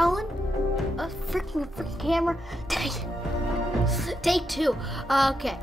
A freaking freaking camera. Take two. Okay.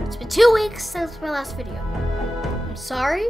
It's been two weeks since my last video. I'm sorry.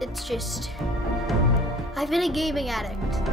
It's just I've been a gaming addict,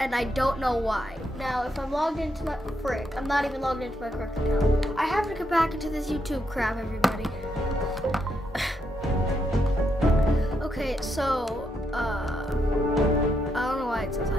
and I don't know why. Now, if I'm logged into my frick, I'm not even logged into my correct account. I have to get back into this YouTube crap, everybody. okay, so uh, I says high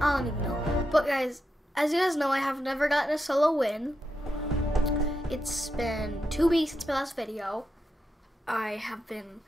I don't even know. But guys, as you guys know, I have never gotten a solo win. It's been two weeks since my last video. I have been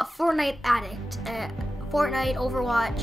a Fortnite addict. Uh, Fortnite, Overwatch,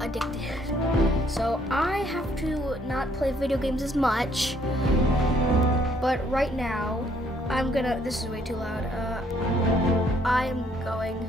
addicted. So I have to not play video games as much. But right now, I'm gonna. This is way too loud. Uh, I am going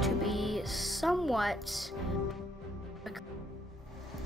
to be somewhat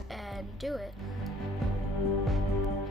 and do it.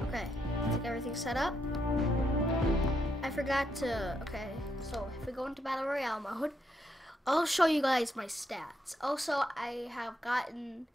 Okay, think everything's set up. I forgot to. Okay, so if we go into battle royale mode, I'll show you guys my stats. Also, I have gotten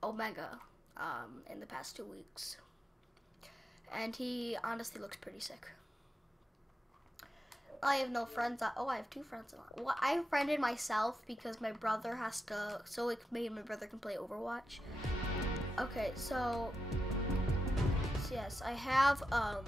Omega um, in the past two weeks. And he honestly looks pretty sick. I have no friends. oh, I have two friends. Well, I friended myself because my brother has to, so it made my brother can play Overwatch. Okay, so, so yes, I have um,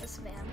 this man.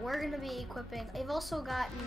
We're gonna be equipping. I've also gotten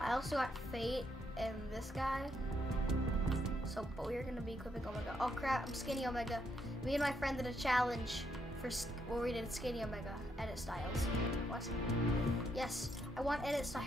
I also got Fate and this guy. So, but we're gonna be equipping Omega. Oh crap, I'm Skinny Omega. Me and my friend did a challenge for where we did Skinny Omega edit styles. What? Yes, I want edit style.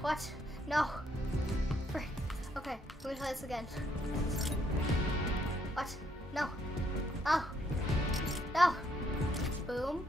What? No. Okay, let me try this again. What? No. Oh. No. Boom.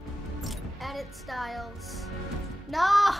Edit styles. No!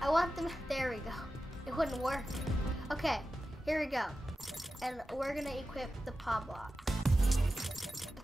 I want them, there we go. It wouldn't work. Okay, here we go. And we're gonna equip the pop lock.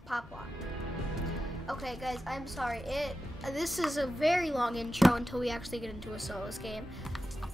Pop lock. Okay guys, I'm sorry. It This is a very long intro until we actually get into a solos game.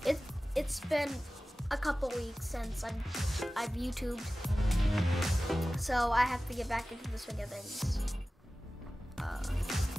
It, it's been a couple weeks since I've, I've YouTubed. So I have to get back into the swing of things. Uh,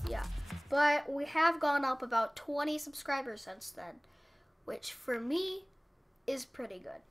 yeah. But we have gone up about 20 subscribers since then which for me is pretty good.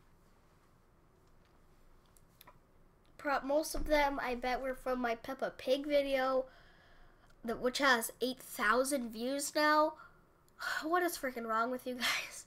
Most of them, I bet, were from my Peppa Pig video, that which has 8,000 views now. What is freaking wrong with you guys?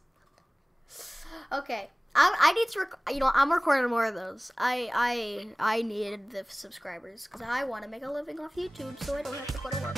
okay, I, I need to, you know, I'm recording more of those. I I I needed the subscribers because I want to make a living off YouTube, so I don't have to go to work.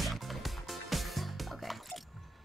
Okay,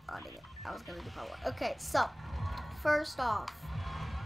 oh, dang it. I was gonna do power. Okay, so First off,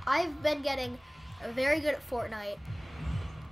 I've been getting a very good at Fortnite.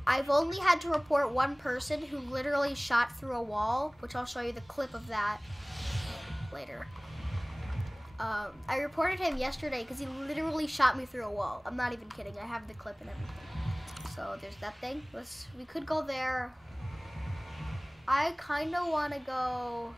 I've only had to report one person who literally shot through a wall, which I'll show you the clip of that later. Um, I reported him yesterday because he literally shot me through a wall. I'm not even kidding. I have the clip and everything. So there's that thing. Let's, we could go there. I kind of want to go...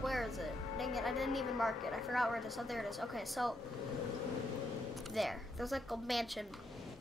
Where is it? Dang it, I didn't even mark it. I forgot where it is. Oh, there it is. Okay, so there. There's like a mansion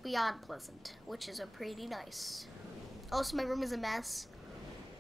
beyond Pleasant, which is a pretty nice. Also, my room is a mess.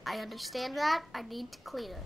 I understand that. I need to clean it.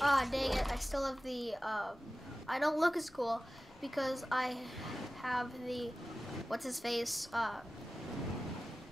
Ah, dang it. I still have the, um, I don't look as cool because I have the, what's his face, uh,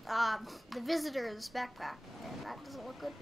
um, the visitor's backpack. And that doesn't look good.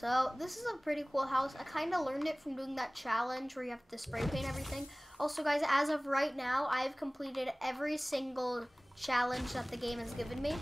So this is a pretty cool house. I kind of learned it from doing that challenge where you have to spray paint everything. Also guys, as of right now, I've completed every single challenge that the game has given me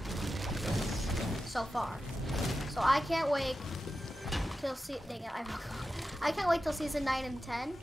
so far. So I can't wait till see dang it, I I can't wait till season 9 and 10.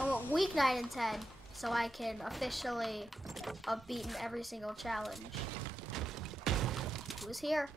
Oh, week 9 and 10 so I can officially have beaten every single challenge. Who's here?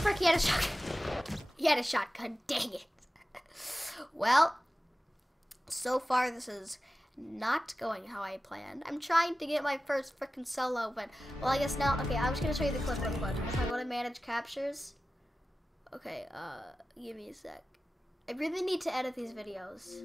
Frick, he had a shotgun. He had a shotgun. Dang it. well, so far this is not going how I planned. I'm trying to get my first freaking solo, but well, I guess now. Okay, I'm just gonna show you the clip real quick. If I go to manage captures, okay, uh, give me a sec. I really need to edit these videos.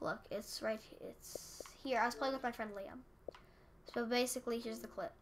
Look, it's right. It's here. I was playing with my friend Liam. So basically, here's the clip.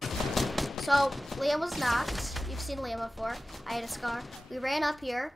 So Liam was knocked. You've seen Liam before. I had a scar. We ran up here.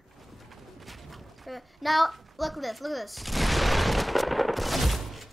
Uh, Now look at this. Look at this.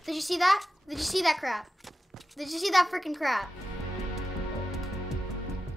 Did you see that? Did you see that crap? Did you see that freaking crap?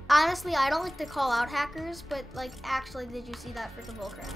Honestly, I don't like to call out hackers, but like, actually, did you see that freaking bullcrap?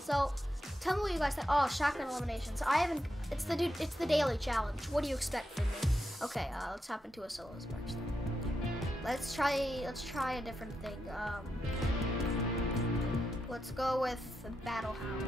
So, tell me what you guys think. Oh, shotgun eliminations. I haven't. It's the dude. It's the daily challenge. What do you expect from me? Okay, uh, let's hop into a solos then. Let's try. Let's try a different thing. Um, let's go with battle hound.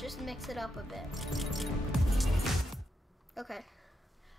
Just mix it up a bit. Okay.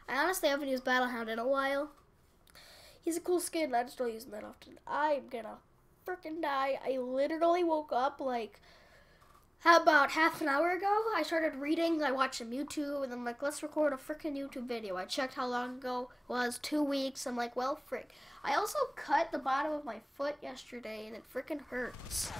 I honestly haven't used Battle Hound in a while. He's a cool skin. I just don't use him that often. I'm gonna freaking die. I literally woke up like how about half an hour ago? I started reading. I watched some YouTube, and I'm like, let's record a freaking YouTube video. I checked how long ago it was. Two weeks. I'm like, well, frick. I also cut the bottom of my foot yesterday, and it freaking hurts.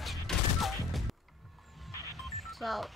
So,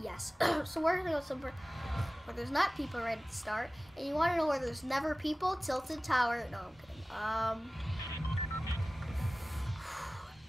yes. so we're gonna go somewhere where there's not people right at the start, and you want to know where there's never people? Tilted Tower. No, I'm kidding. Um,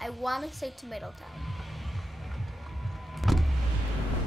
I want to say Tomato Town.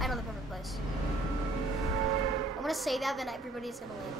I know the perfect place. I'm gonna say that, then everybody's gonna land.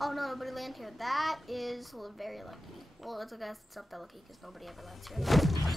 Oh no, nobody land here. That is very lucky. Well, it's guess it's not that lucky because nobody ever lands here.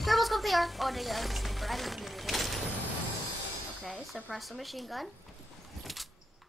Thermal scope they are. Oh, it, I a sniper. I didn't do anything. Okay, suppress the machine gun.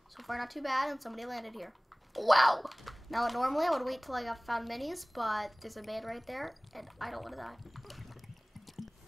So far, not too bad, and somebody landed here. Wow. Now, normally I would wait till I got found minis, but there's a man right there, and I don't want to die.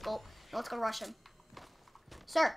Oh, no, let's go rush him. Sir,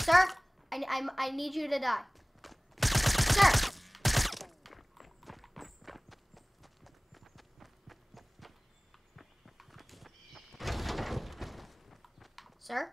sir, I, I'm, I need you to die. Sir. Sir?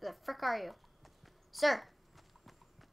Who the frick are you? Sir?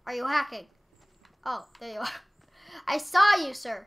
Are you hacking? Oh, there you are. I saw you, sir.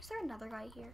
Is there another guy here?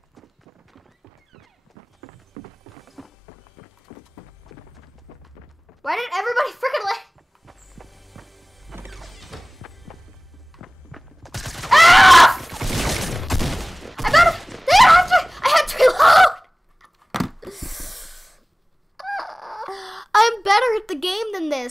Why did everybody freaking land?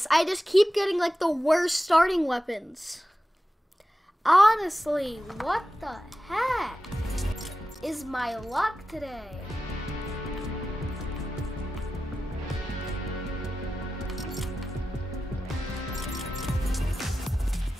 This. I just keep getting like the worst starting weapons. Honestly, what the heck is my luck today?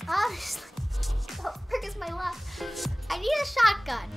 Honestly, what the frick is my luck? I need a shotgun.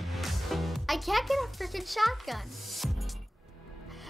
I can't get a freaking shotgun.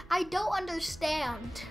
I don't understand.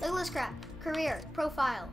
Look at this crap. Career, profile,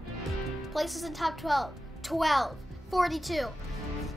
places in top 12, 12, 42.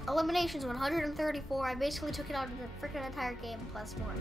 Eliminations 134. I basically took it out of the freaking entire game plus more.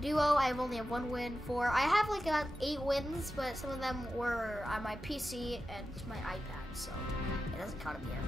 Duo, I have only have one win. Four, I have like about eight wins, but some of them were on my PC and my iPad, so it doesn't count them here.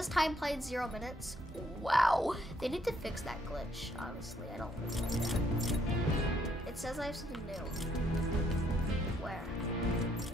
It time played zero minutes. Wow. They need to fix that glitch, honestly. I don't like that. It says I have something new.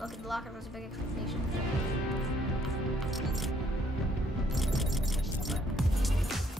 Look at the locker, a big expectation.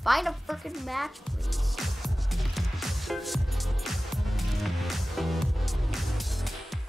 Find a freaking match, please.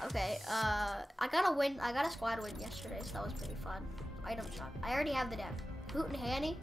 Okay, uh, I got a win. I got a squad win yesterday, so that was pretty fun. Item shop. I already have the deck. Hootenanny.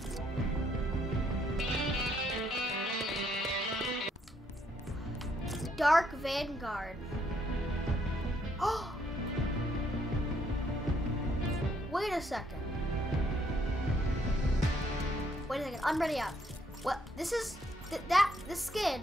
Dark Vanguard. Wait a second. Wait a second, I'm ready up. What, this is, th that, this skin.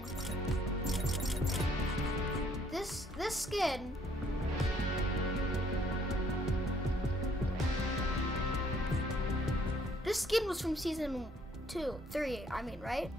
This, this skin. This skin was from season two, three, I mean, right?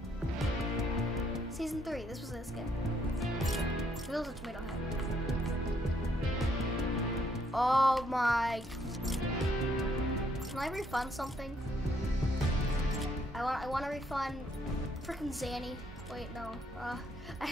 Season three, this was the skin. It was a tomato head. Oh my. Can I refund something? I want I want to refund freaking Zanny. Wait, no. Uh,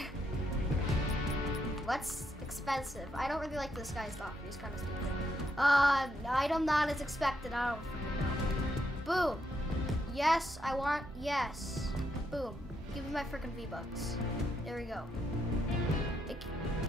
what's expensive? I don't really like this guy's doctor. He's kind of stupid. Uh, item not as expected. I don't Boom. Yes, I want, yes. Boom. Give me my freaking V-Bucks. There we go.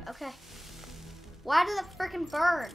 Okay. Why did it freaking burn?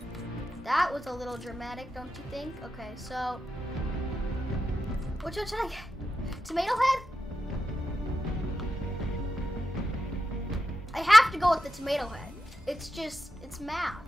That was a little dramatic, don't you think? Okay, so... Which one should I get? Tomato head? I have to go with the tomato head. It's just, it's math.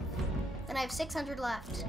And I have 600 left.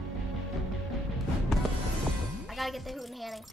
I gotta get the Hootenanny.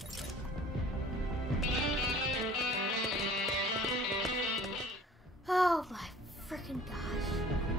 Oh my freaking gosh.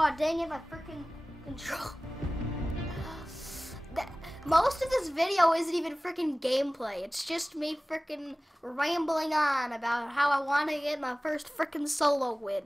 Oh dang it, my freaking control. most of this video isn't even freaking gameplay. It's just me freaking rambling on about how I want to get my first freaking solo win.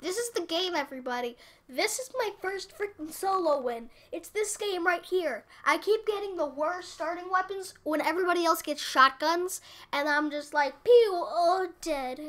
This is the game, everybody. This is my first freaking solo win. It's this game right here. I keep getting the worst starting weapons when everybody else gets shotguns, and I'm just like, pew, oh, dead.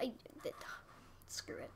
I, screw it.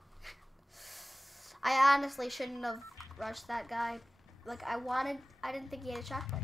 I honestly shouldn't have rushed that guy. Like, I wanted, I didn't think he had a shotgun.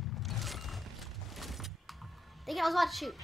Thinking I was about to shoot.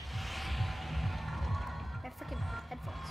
My freaking headphones.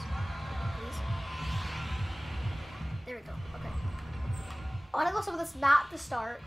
Please. There we go. Okay. I want to go somewhere that's not the start,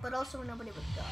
but also where nobody would go.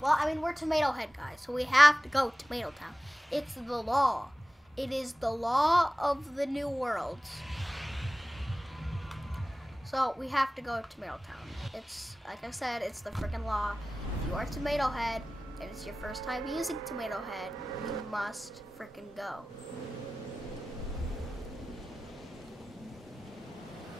Well, I mean, we're Tomato Head guys, so we have to go Tomato Town. It's the law. It is the law of the new world. So we have to go to Tomato Town. It's, like I said, it's the freaking law. If you are Tomato Head, and it's your first time using Tomato Head, you must freaking go.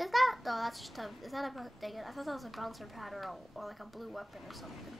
Is that? No, that's just a. Is that a? Dang it! I thought that was a bouncer pad or, or like a blue weapon or something.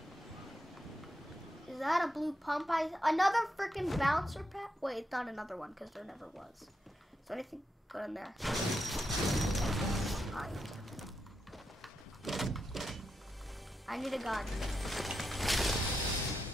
Is that a blue pump? I another freaking bouncer pad? Wait, not another one because there never was. So anything good in there? I need a gun.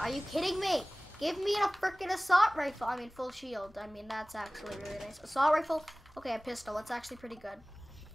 Are you kidding me? Give me a freaking assault rifle. I mean, full shield. I mean, that's actually really nice. Assault rifle. Okay, a pistol. That's actually pretty good.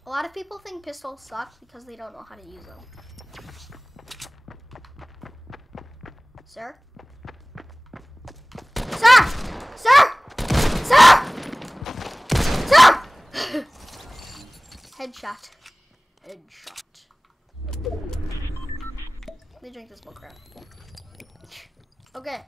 A lot of people think pistols suck because they don't know how to use them. Sir? Sir! Sir! Sir! Sir! Headshot. Headshot. Let me drink this milk crap. Okay,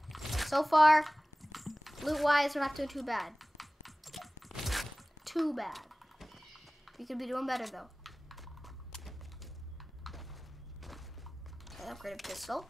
so far, loot-wise, we're not doing too bad. Too bad. We could be doing better though. Okay, upgrade a pistol.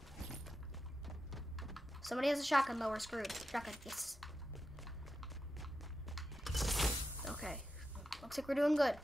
Somebody has a shotgun though, we're screwed. Shotgun, yes. Okay. Looks like we're doing good.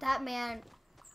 That man,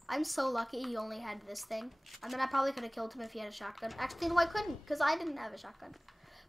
I'm so lucky he only had this thing. I mean, I probably could have killed him if he had a shotgun. Actually, no, I couldn't, because I didn't have a shotgun.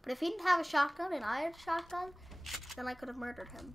But if he didn't have a shotgun and I had a shotgun, then I could have murdered him.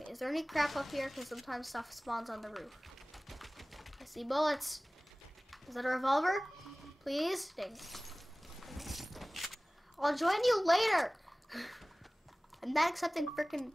Okay, is there any crap up here? Because sometimes stuff spawns on the roof. I see bullets. Is that a revolver? Please? Dang. I'll join you later. I'm not accepting freaking.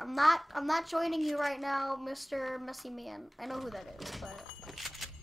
I'm not. I'm not joining you right now, Mr. Messy Man. I know who that is, but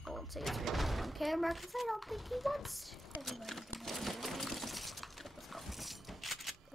I won't say it's real on camera because I don't think he wants everybody know.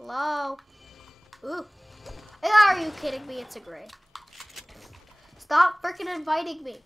Hello. Ooh. Are you kidding me? It's a gray. Stop freaking inviting me.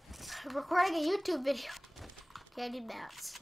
I'm recording a YouTube video. Okay, I need mats.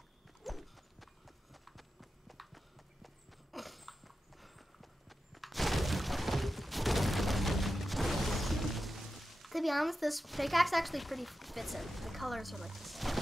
To be honest, this pickaxe actually pretty fits it. The colors are like the same.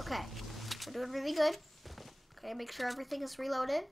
Okay, we're doing really good. Okay, make sure everything is reloaded.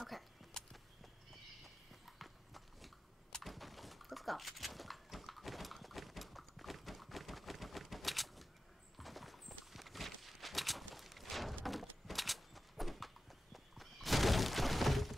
Okay. Let's go.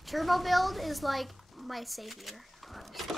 Turbo build is like my savior, honestly.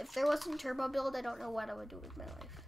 If there wasn't turbo build, I don't know what I would do with my life.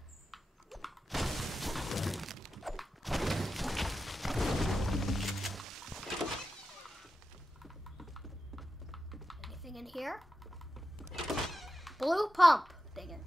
Blue pump. Dang it.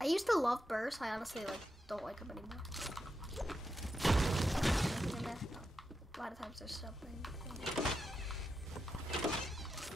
I used to love bursts. I honestly like don't like them anymore. A lot of times there's something.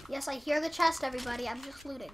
Yes, I hear the chest, everybody. I'm just looting.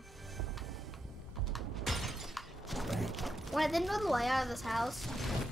When I didn't know the layout of this house,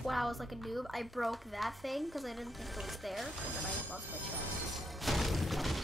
when I was like a noob, I broke that thing because I didn't think it was there, and then I lost my chest.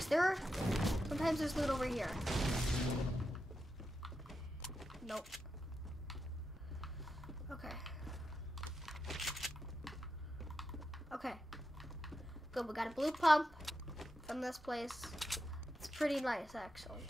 There? Sometimes there's loot over here. Nope. Okay. Okay. Good, we got a blue pump from this place. It's pretty nice, actually.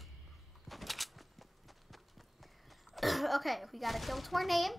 okay, we gotta kill to our name.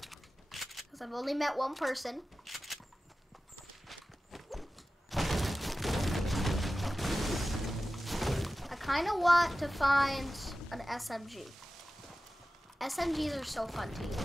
Because I've only met one person. Kind of want to find an SMG. SMGs are so fun to use.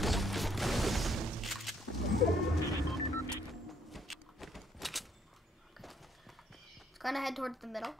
Gonna head towards the middle.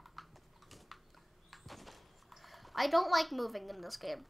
I don't like moving in this game.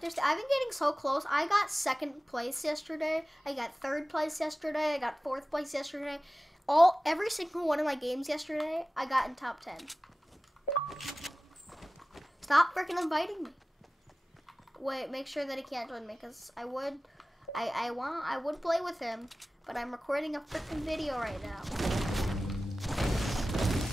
Just, I've been getting so close. I got second place yesterday. I got third place yesterday. I got fourth place yesterday. All every single one of my games yesterday, I got in top ten. Stop freaking inviting me. Wait, make sure that he can't join me, cause I would, I I want I would play with him, but I'm recording a freaking video right now.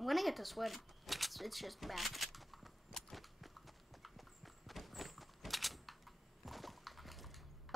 I'm gonna get this win. It's, it's just math.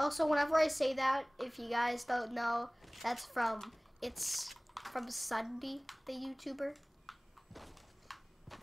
Also, whenever I say that, if you guys don't know, that's from, it's from Sunday, the YouTuber.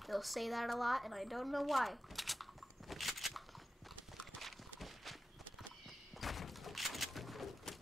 They'll say that a lot, and I don't know why.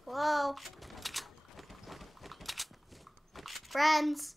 Hello? Friends,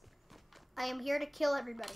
I am here to kill everybody.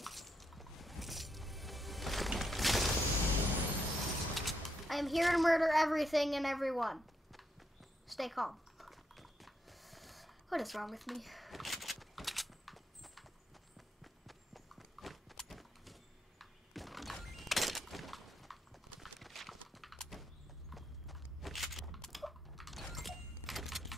I am here to murder everything and everyone. Stay calm. What is wrong with me?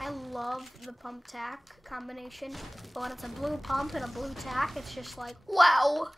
I love the pump tack combination, but when it's a blue pump and a blue tack, it's just like, wow!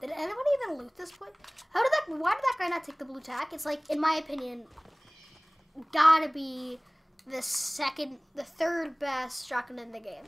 Did anyone even loot this point? How did that, why did that guy not take the blue tack? It's like, in my opinion, gotta be the second, the third best shotgun in the game.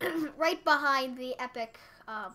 right behind the epic um,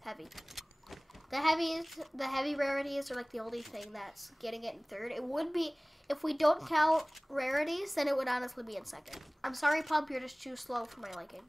heavy. The heavies, the heavy rarities are like the only thing that's getting it in third. It would be, if we don't count rarities, then it would honestly be in second. I'm sorry, Pump, you're just too slow for my liking.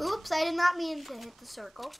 Oops, I did not mean to hit the circle.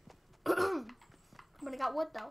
but I got wood though.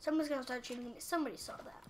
Someone's gonna start shooting me. Somebody saw that.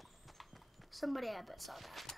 Somebody I bet saw that.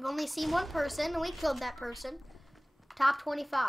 We've only seen one person and we killed that person. Top 25.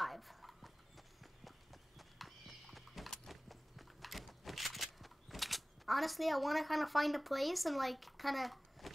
honestly, I want to kind of find a place and like kind of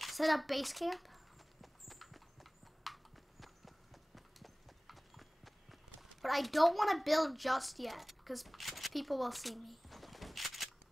set up base camp. But I don't want to build just yet because people will see me.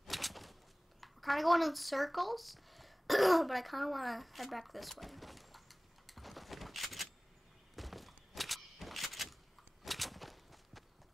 We're kind of going in circles, but I kind of want to head back this way.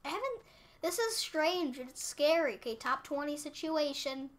I haven't. This is strange. It's scary. Okay, top 20 situation.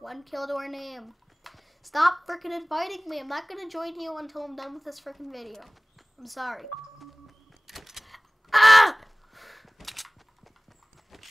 One kill to our name. Stop freaking inviting me. I'm not going to join you until I'm done with this freaking video. I'm sorry. Ah!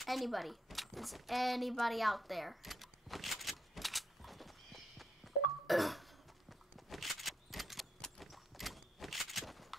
Anybody. Is anybody out there?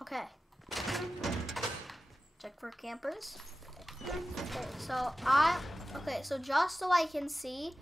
okay. Check for campers. Okay, so I okay, so just so I can see,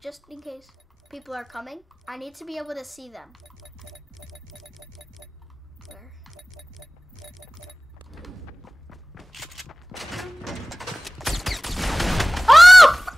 just in case people are coming, I need to be able to see them. Where? Oh!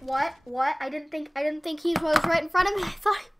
What? What? I didn't think I didn't think he was right in front of me. I thought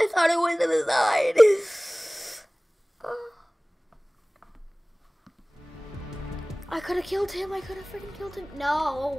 I thought it was to the side. I could have killed him. I could have freaking killed him. No.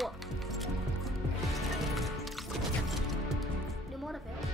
New mode available.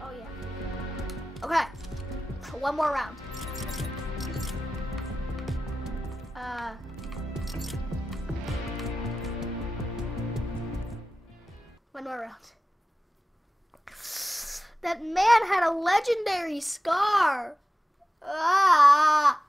Oh yeah. Okay. One more round. Uh. One more round. That man had a legendary scar. Ah.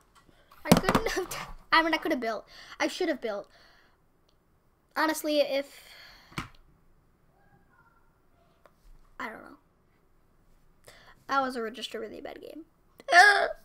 I couldn't have. I mean, I could have built. I should have built. Honestly, if I don't know, that was a a really bad game.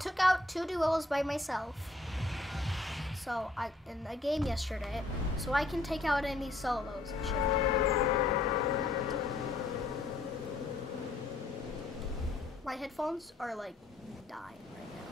took out two duos by myself. So I in a game yesterday, so I can take out any solos. My headphones are like dying right now.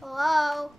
Hello?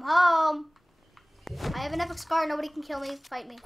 I'm home. I have an epic scar. Nobody can kill me. Fight me.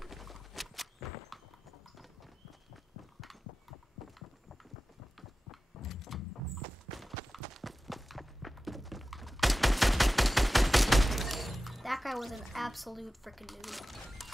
That guy was an absolute freaking noob.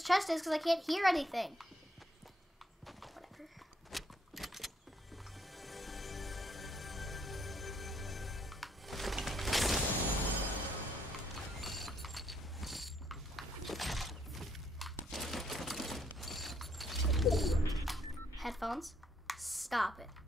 This chest is because I can't hear anything. Whatever. Headphones. Stop it.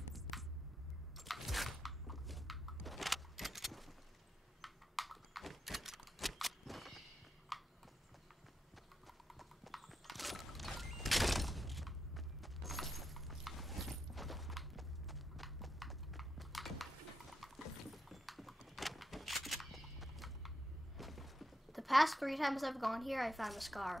Past three times I've gone here, I found a scar.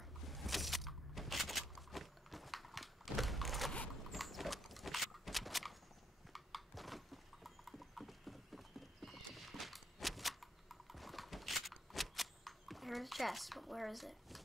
Chest, but where is it?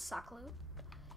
Suck loot.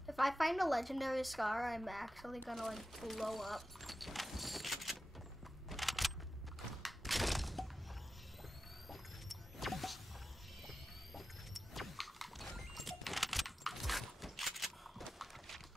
If I find a legendary scar, I'm actually gonna like blow up.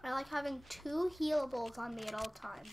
I like having two healables on me at all times.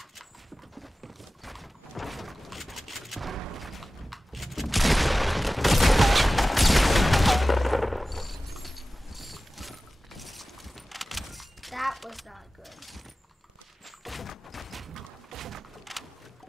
That was not good.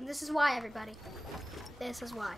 And this is why, everybody. This is why.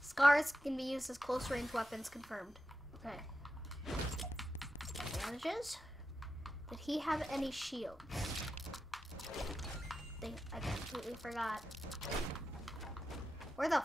Scars can be used as close range weapons, confirmed. Okay. Advantages. Did he have any shields? I completely forgot. Where the?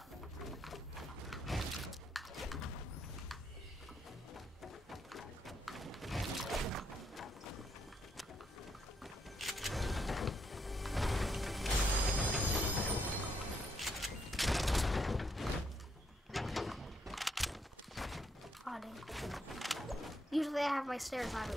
Have my stairs out of.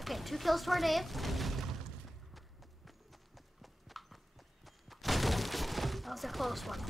Okay, two kills for Dave. That was a close one.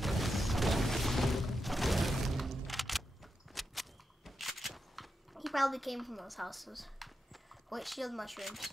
He probably came from those houses. White shield mushrooms.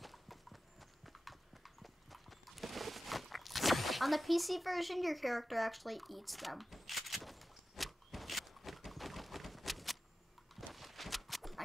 On the PC version, your character actually eats them.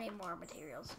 Need more materials.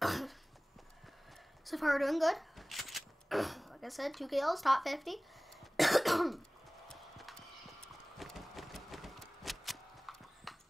so far, we're doing good. like I said, two kills, top 50.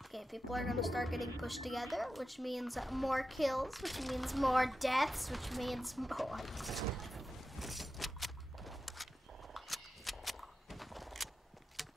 okay, people are gonna start getting pushed together, which means more kills, which means more deaths, which means more.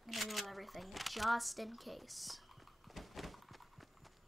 I'm gonna reload everything just in case.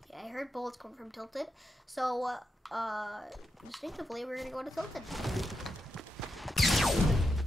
Yeah, I heard bullets come from Tilted, so uh, uh, instinctively we're gonna go to Tilted.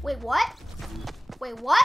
Wait, what? Wait, what?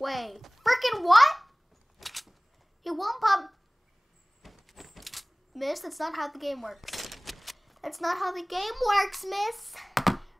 Wait, freaking what? He won't pop. Miss, that's not how the game works. That's not how the game works, miss.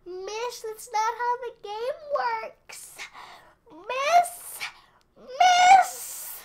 Miss, that's not how the game works. Miss, miss.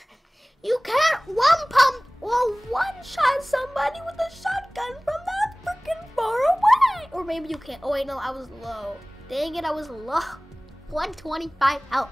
You can't one pump or one shot somebody with a shotgun from that freaking far away. Or maybe you can't. Oh wait, no, I was low. Dang it, I was low. 125 health.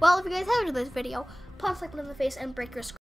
Well, if you guys have enjoyed this video, pop like in the face and break your screen.